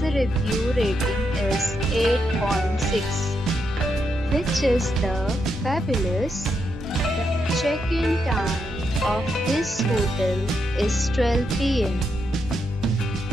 Its review rating is 8.6 which is the fabulous. The check-in time of this hotel is 12 pm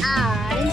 and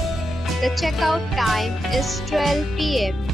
the checkout time is 12 pm.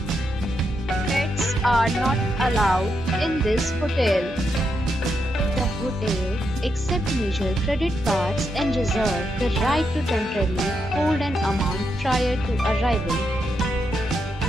Pets are not allowed in this hotel. The hotel accepts major credit cards and reserve the right to temporarily hold an amount prior to arrival.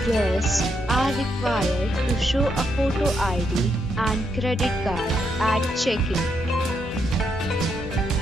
Guests are required to show a photo ID and credit card at check-in.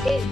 If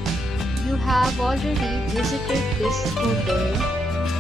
you have already visited this hotel,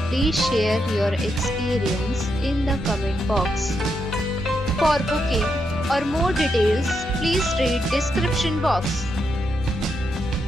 please share your experience in the comment box. For booking or more details, please read description box.